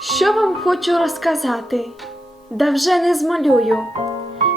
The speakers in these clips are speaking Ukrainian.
Що вам хочу розказати, да вже не змалюю.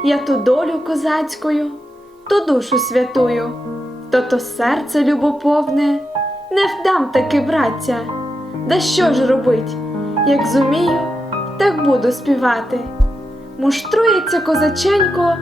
Я ту долю козацькою, то душу святую, то то серце любоповне, не вдам таки, браття. Да що ж робить, як зумію, так буду співати. Муштрується козаченько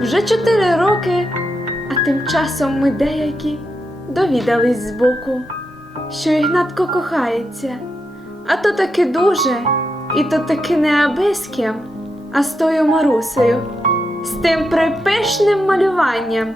вже чотири роки, а тим часом ми деякі довідались збоку, що Ігнатко кохається, а то таки дуже, і то таки не аби а з тою Марусею, з тим припишним малюванням,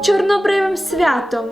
чорнобривим святом.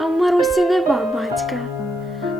А в Марусі нема батька,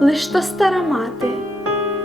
лиш то стара мати,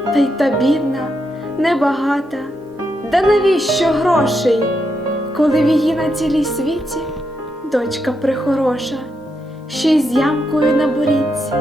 та й та бідна, небагата. Да навіщо грошей, коли в її на цілій світі дочка прихороша, ще й з ямкою на борідці.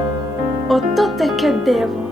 Ото таке диво.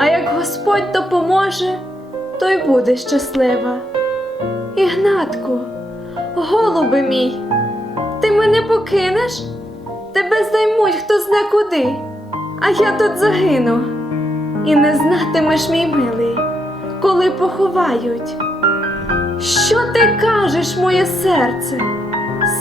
А як Господь допоможе, то й буде щаслива. Ігнатку, голубе мій, ти мене покинеш? Тебе займуть хто зна куди, а я тут загину. І не знатимеш, мій милий, коли поховають. Що ти кажеш, моє серце,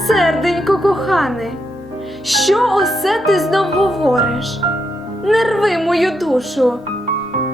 серденько кохане, що осе ти знов говориш? Не рви мою душу,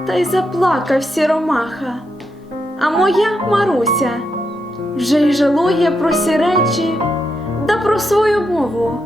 та й заплакав сіромаха. А моя Маруся вже й жалує про сі речі да про свою мову.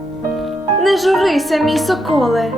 Не журися, мій соколе,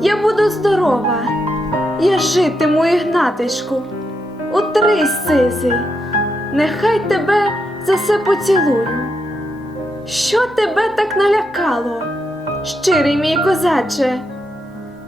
я буду здорова, я житиму, Ігнатичку, утрись, сизий, нехай тебе за все поцілую. Що тебе так налякало, щирий мій козаче?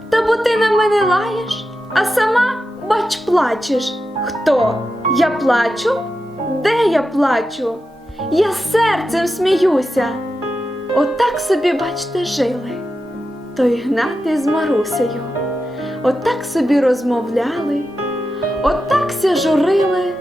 Та бо ти на мене лаєш, а сама, бач, плачеш. Хто? Я плачу? Де я плачу? Я серцем сміюся. Отак собі, бачте, жили. То Ігнати з Марусею. Отак собі розмовляли, отак ся журили.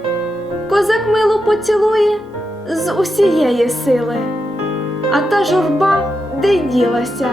Козак милу поцілує з усієї сили. А та журба де ділася,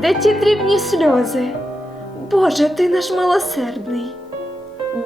де ті дрібні сльози. Боже, ти наш милосердний,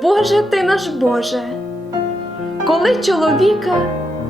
Боже, ти наш Боже. Коли чоловіка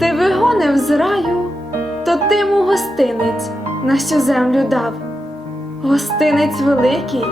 ти вигонив з раю, то ти йому гостинець на всю землю дав. Гостинець великий,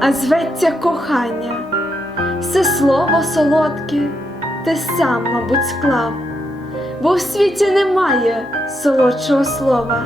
а зветься кохання. Все слово солодке ти сам, мабуть, склав, бо в світі немає солодшого слова.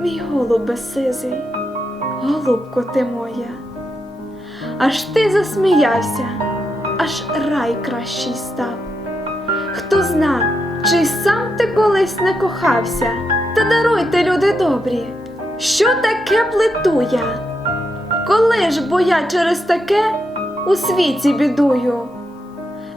Мій голубе сизий, голубко ти моя. Аж ти засміявся, аж рай кращий став. Хто зна, чи сам ти колись не кохався, та даруйте, люди добрі, що таке плету я? Коли ж бо я через таке у світі бідую?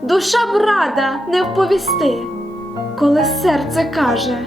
Душа б рада не вповісти, коли серце каже,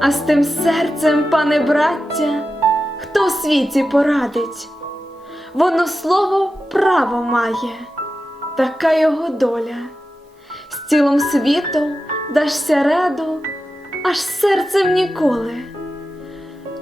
а з тим серцем, пане браття, хто в світі порадить? Воно слово право має, така його доля. З цілим світом дашся раду, аж серцем ніколи.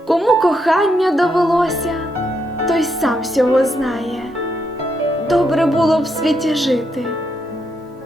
Кому кохання довелося, той сам всього знає. Добре було б в світі жити,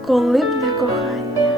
коли б не кохання.